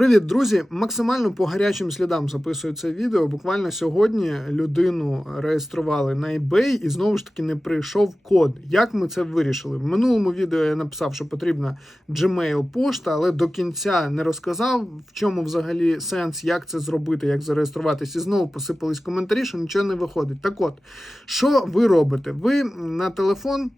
Привіт, друзі! Максимально по гарячим слідам записую це відео. Буквально сьогодні людину реєстрували на eBay і знову ж таки не прийшов код. Як ми це вирішили? В минулому відео я написав, що потрібна Gmail пошта, але до кінця не розказав, в чому взагалі сенс, як це зробити, як зареєструватись. І знову посипались коментарі, що нічого не виходить. Так от, що ви робите? Ви на телефон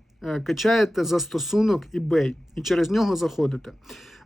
е, качаєте застосунок eBay і через нього заходите.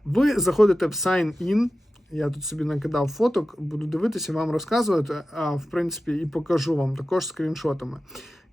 Ви заходите в Sign In. Я тут собі накидав фоток, буду дивитися, вам розказувати, а в принципі і покажу вам також скріншотами.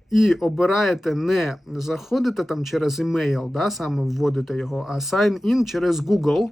І обираєте не заходите там через email, да, саме вводите його, а sign in через Google.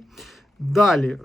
Далі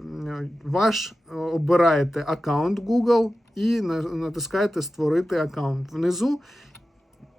ваш е, обираєте аккаунт Google і натискаєте Створити аккаунт. Внизу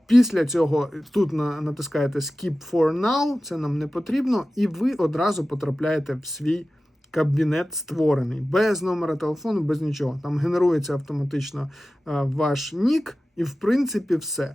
Після цього тут натискаєте Skip for now, це нам не потрібно, і ви одразу потрапляєте в свій кабінет створений, без номера телефону, без нічого. Там генерується автоматично е, ваш нік, і в принципі все.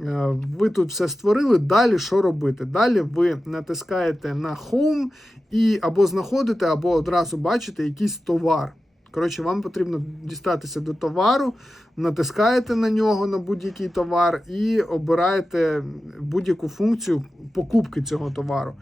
Е, Ви тут все створили. Далі що робити? Далі ви натискаєте на Home і або знаходите, або одразу бачите якийсь товар. Коротше, вам потрібно дістатися до товару, натискаєте на нього на будь-який товар і обираєте будь-яку функцію покупки цього товару.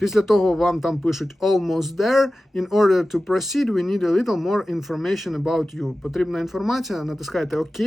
Після того вам там пишуть almost there. In order to proceed, we need a little more information about you. Потрібна інформація, натискаєте ОК,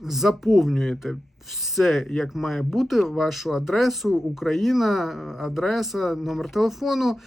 заповнюєте все, як має бути, вашу адресу, Україна, адреса, номер телефону.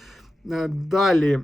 Е, Далі, е,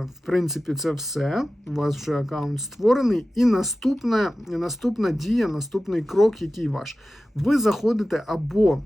в принципі, це все. У вас вже аккаунт створений. І наступна, наступна дія, наступний крок, який ваш. Ви заходите або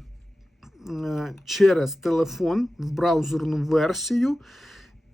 через телефон в браузерну версію,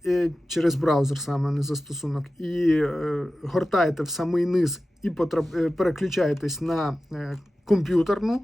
е, через браузер саме, не застосунок, і е, гортаєте в самий низ і е, переключаєтесь на е, комп'ютерну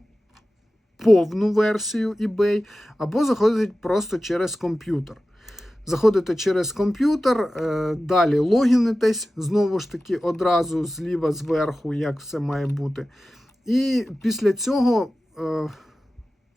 повну версію eBay, або заходите просто через комп'ютер. Заходите через комп'ютер, е, далі логінитесь, знову ж таки, одразу зліва зверху, як все має бути. І після цього е,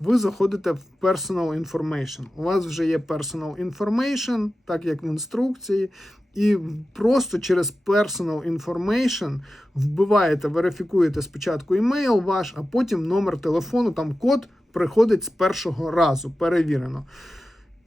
ви заходите в Personal Information. У вас вже є Personal Information, так як в інструкції. І просто через Personal Information вбиваєте, верифікуєте спочатку імейл ваш, а потім номер телефону, там код приходить з першого разу, перевірено.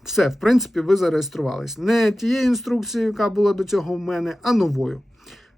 Все, в принципі, ви зареєструвались. Не тією інструкцією, яка була до цього в мене, а новою.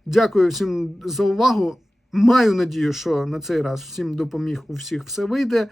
Дякую всім за увагу. Маю надію, що на цей раз всім допоміг, у всіх все вийде.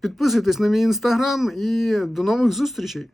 Підписуйтесь на мій інстаграм і до нових зустрічей!